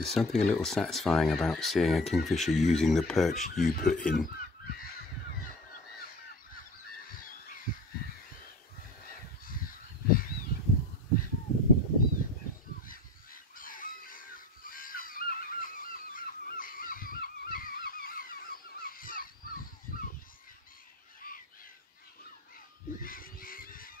There's something a little satisfying about seeing a kingfisher using the perch you put in.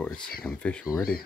Caught second fish already.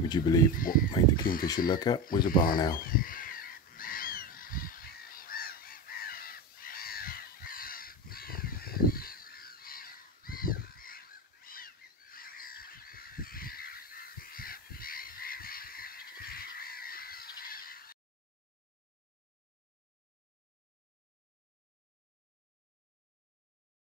Would you believe what made the kingfisher look at was a barn owl?